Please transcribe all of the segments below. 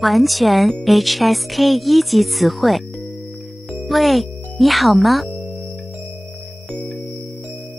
完全 HSK 一级词汇。喂，你好吗？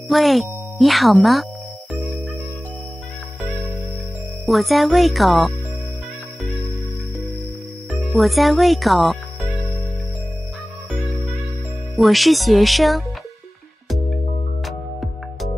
喂，你好吗？我在喂狗。我在喂狗。我是学生。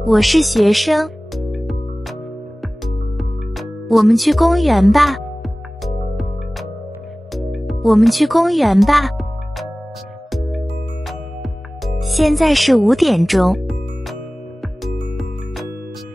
我是学生。我们去公园吧。我们去公园吧。现在是五点钟。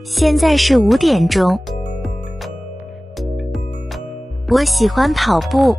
现在是五点钟。我喜欢跑步。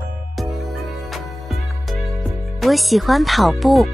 我喜欢跑步。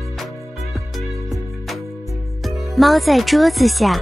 猫在桌子下。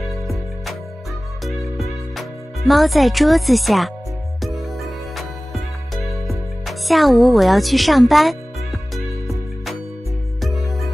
猫在桌子下。下午我要去上班。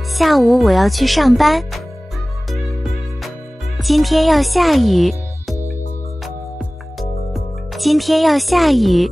下午我要去上班。今天要下雨。今天要下雨。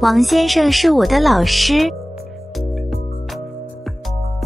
王先生是我的老师。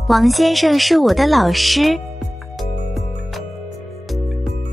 王先生是我的老师。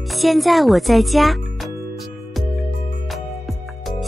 现在我在家。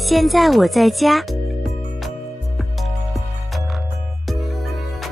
现在我在家。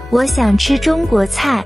我想吃中国菜。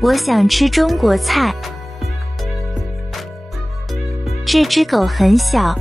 我想吃中国菜。这只狗很小。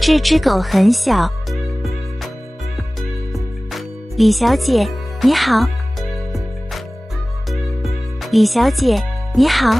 这只狗很小。李小姐，你好。李小姐，你好。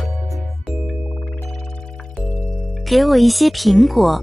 给我一些苹果。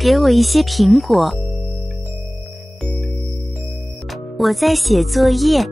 给我一些苹果。我在写作业。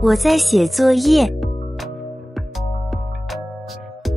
我在写作业。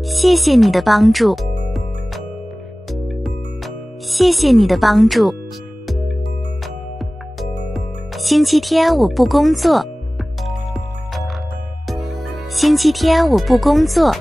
谢谢你的帮助。谢谢你的帮助。星期天我不工作。星期天我不工作。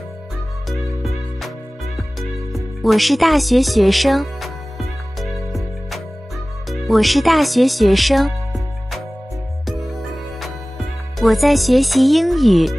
我是大学学生。我是大学学生。我在学习英语。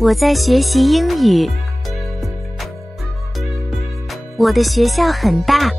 我在学习英语。我的学校很大。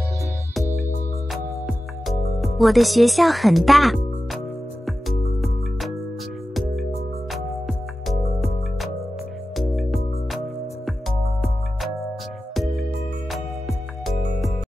我的学校很大。